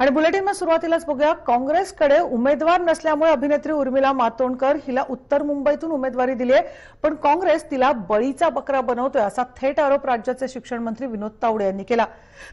आणि बुलेटिन सुरुवातीलाच बघूया काँग्रेसकडे उमेदवार नसल्यामुळे अभिनेत्री उर्मिला मातोंडकर हिला उत्तर मुंबईतून उमेदवारी दिली आहे. पण काँग्रेस तिला बळीचा बकरा बनवतोय असा थेट आरोप राज्याचे शिक्षण मंत्री विनोद तावडे यांनी केला.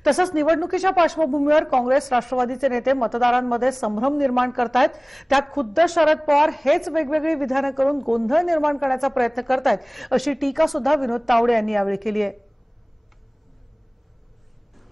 तसंच निवडणुकीच्या पार्श्वभूमीवर काँग्रेस राष्ट्रवादीचे नेते मतदारांमध्ये संभ्रम निर्माण करतायत. त्यात खुद्द शरद पवार हेच वेगवेगळी विधानं करून गोंधळ निर्माण करण्याचा प्रयत्न करतायत अशी टीका सुद्धा विनोद तावडे यांनी यावेळी केली आहे.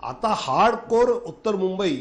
आता हार्डकोर उत्तर मुंबई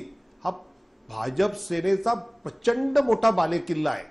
भाजप सेनेचा प्रचंड मोठा बालेकिल्ला आहे.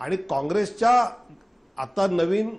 आणि काँग्रेसच्या आता नवीन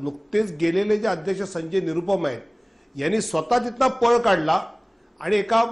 नुकतेच गेलेले जे अध्यक्ष संजय निरुपम आहेत यांनी स्वतः तिथला पळ काढला आणि एका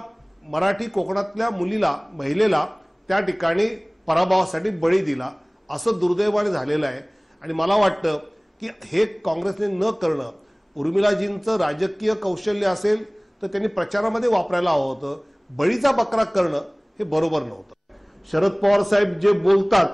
मराठी कोकणातल्या मुलीला महिलेला त्या ठिकाणी पराभवासाठी बळी दिला. असं दुर्दैवाने झालेलं आहे. आणि मला वाटतं की हे काँग्रेसने न करणं उर्मिलाजींचं राजकीय कौशल्य असेल तर त्यांनी प्रचारामध्ये वापरायला हवं होतं. बळीचा बकरा करणं हे बरोबर नव्हतं. शरद पवार साहेब जे बोलतात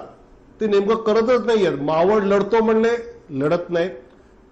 ते नेमकं करतच नाहीयेत. मावळ लढतो म्हणले लढत नाही.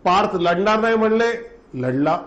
पार्थ लढणार नाही म्हणले लढला.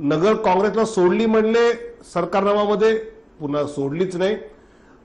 नगर काँग्रेसला सोडली म्हणले सरकारनामामध्ये पुन्हा सोडलीच नाही.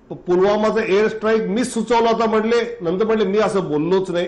पुलवामाचा एअर स्ट्राईक मी सुचवला होता म्हणले नंतर म्हणले मी असं बोललोच नाही.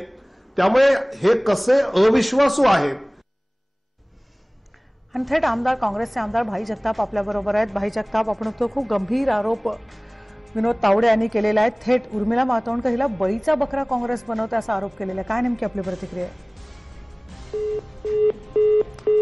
त्यामुळे हे कसे अविश्वासू आहेत आणि थेट आमदार काँग्रेसचे आमदार भाई जगताप आपल्याबरोबर आहेत. भाई जगताप आपण तो खूप गंभीर आरोप विनोद तावडे यांनी केलेला आहे थेट. उर्मिला मातोंडकर हिला बळीचा बकरा काँग्रेस बनवते असा आरोप केलेला आहे. काय नेमकी आपली प्रतिक्रिया आहे?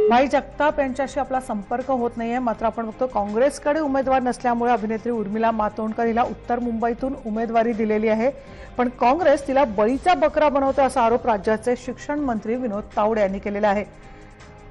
भाई जगताप यांच्याशी आपला संपर्क होत नाहीये. मात्र आपण बघतो काँग्रेसकडे उमेदवार नसल्यामुळे अभिनेत्री उर्मिला मातोंडकर हिला उत्तर मुंबईतून उमेदवारी दिलेली आहे. पण काँग्रेस तिला बळीचा बकरा बनवतो असा आरोप राज्याचे शिक्षण मंत्री विनोद तावडे यांनी केलेला आहे.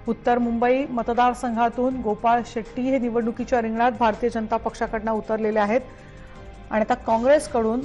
उत्तर मुंबई मतदारसंघातून गोपाळ शेट्टी हे निवडणुकीच्या रिंगणात भारतीय जनता पक्षाकडनं उतरलेले आहेत. आणि आता काँग्रेसकडून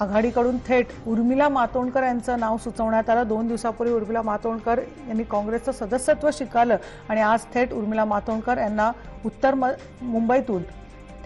आघाडीकडून थेट उर्मिला मातोंडकर यांचं नाव सुचवण्यात आलं. दोन दिवसापूर्वी उर्मिला मातोंडकर यांनी काँग्रेसचं सदस्यत्व स्वीकारलं आणि आज थेट उर्मिला मातोंडकर यांना उत्तर म- मुंबईतून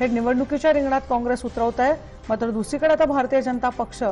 थेट निवडणुकीच्या रिंगणात काँग्रेस उतरवत आहे. मात्र दुसरीकडे आता भारतीय जनता पक्ष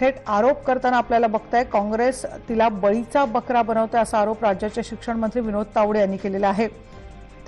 थेट आरोप करताना आपल्याला बघताय काँग्रेस तिला बळीचा बकरा बनवतोय असा आरोप राज्याचे शिक्षण मंत्री विनोद तावडे यांनी केलेला आहे.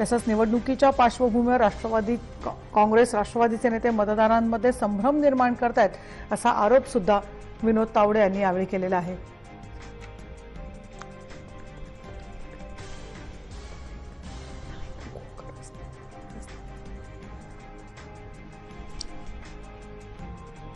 तसंच निवडणुकीच्या पार्श्वभूमीवर राष्ट्रवादी काँग्रेस राष्ट्रवादीचे नेते मतदारांमध्ये संभ्रम निर्माण करतायत असा आरोप सुद्धा विनोद तावडे यांनी यावेळी केलेला आहे.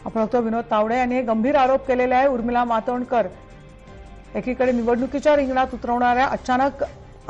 आपण बघतो विनोद तावडे यांनी गंभीर आरोप केलेले आहे. उर्मिला मातोंडकर एकीकडे निवडणुकीच्या रिंगणात उतरवणाऱ्या अचानक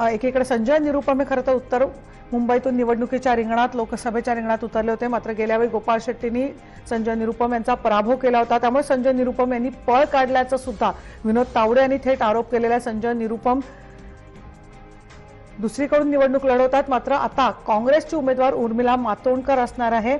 एकीकडे संजय निरुपम हे खरं तर उत्तर मुंबईतून निवडणुकीच्या रिंगणात लोकसभेच्या रिंगणात उतरले होते. मात्र गेल्या वेळी गोपाळ शेट्टींनी संजय निरुपम यांचा पराभव केला होता. त्यामुळे संजय निरुपम यांनी पळ काढल्याचं सुद्धा विनोद तावडे यांनी थेट आरोप केलेला आहे. संजय निरुपम दुसरीकडून निवडणूक लढवतात. मात्र आता काँग्रेसची उमेदवार उर्मिला मातोंडकर असणार आहे.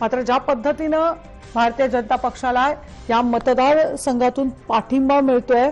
मात्र ज्या पद्धतीनं भारतीय जनता पक्षाला या मतदारसंघातून पाठिंबा मिळतोय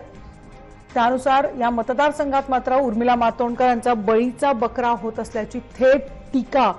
त्यानुसार या मतदारसंघात मात्र उर्मिला मातोंडकर यांचा बळीचा बकरा होत असल्याची थेट टीका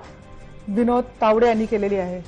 विनोद तावडे यांनी केलेली आहे.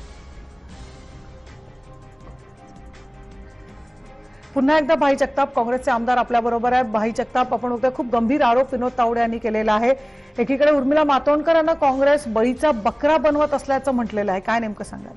पुन्हा एकदा भाई जगताप काँग्रेसचे आमदार आपल्याबरोबर आहे भाई जगताप आपण बघतोय खूप गंभीर आरोप विनोद तावडे यांनी केलेला आहे. एकीकडे उर्मिला मातोंडकर यांना काँग्रेस बळीचा बकरा बनवत असल्याचं म्हटलेलं आहे. काय नेमकं सांगाल?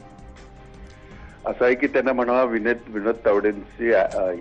असं आहे की त्यांना म्हणावा विनोद विनोद तावडेंची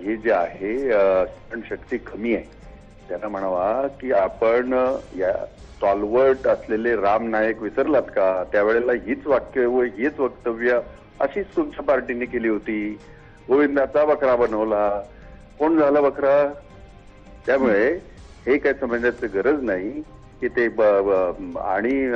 हे जे आहे शक्ती कमी आहे. त्यांना म्हणावा की आपण या स्टॉलवर्ट असलेले राम नायक विसरलात का? त्यावेळेला हीच वाक्य व हीच वक्तव्य अशीच तुमच्या पार्टीने केली होती. गोविंदाचा बकरा बनवला. कोण झाला बकरा? त्यामुळे हे काय समजण्याची गरज नाही की ते ब- आणि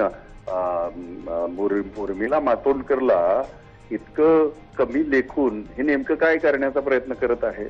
उर्मिला मातोंडकरला इतकं कमी लेखून हे नेमकं काय करण्याचा प्रयत्न करत आहे?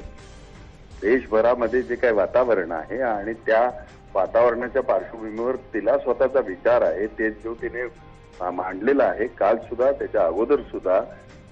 देशभरामध्ये जे काही वातावरण आहे आणि त्या वातावरणाच्या पार्श्वभूमीवर तिला स्वतःचा विचार आहे ते जो तिने मांडलेला आहे काल सुद्धा त्याच्या अगोदर सुद्धा.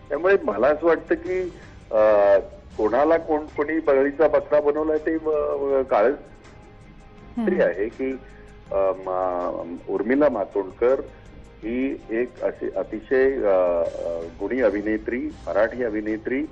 त्यामुळे मला असं वाटतं की कोणाला कोण कोणी बळीचा बकरा बनवलाय ते काळ आहे की उर्मिला मातोंडकर ही एक अशी अतिशय गुणी अभिनेत्री मराठी अभिनेत्री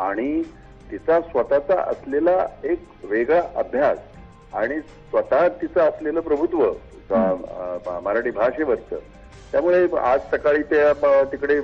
आणि तिचा स्वतःचा असलेला एक वेगळा अभ्यास आणि स्वतः तिचं असलेलं प्रभुत्व मराठी भाषेवरचं. त्यामुळे आज सकाळी त्या तिकडे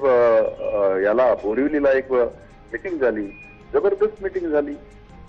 याला बोरिवलीला एक मिटिंग झाली. जबरदस्त मिटिंग झाली.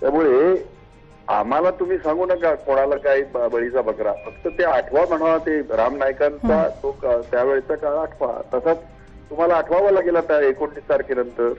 त्यामुळे आम्हाला तुम्ही सांगू नका कोणाला काय बळीचा बकरा. फक्त ते आठवा म्हणा ते राम नाईकांचा तो त्यावेळेचा काळ आठवा. तसाच तुम्हाला आठवावा लागेल आता एकोणतीस तारखेनंतर.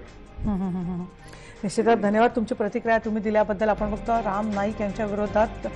निश्चितच धन्यवाद तुमची प्रतिक्रिया तुम्ही दिल्याबद्दल. आपण फक्त राम नाईक यांच्या विरोधात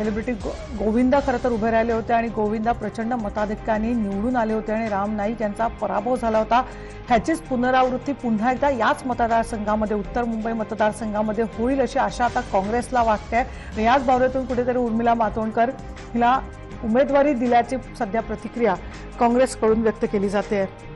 सेलिब्रिटी गो- गोविंदा खरं तर उभे राहिले होते आणि गोविंदा प्रचंड मताधिक्याने निवडून आले होते आणि राम नाईक यांचा पराभव झाला होता. ह्याचीच पुनरावृत्ती पुन्हा एकदा याच मतदारसंघामध्ये उत्तर मुंबई मतदारसंघामध्ये होईल अशी आशा आता काँग्रेसला वाटते. आणि याच भावनेतून कुठेतरी उर्मिला मातोंडकर हिला उमेदवारी दिल्याची सध्या प्रतिक्रिया काँग्रेसकडून व्यक्त केली जाते.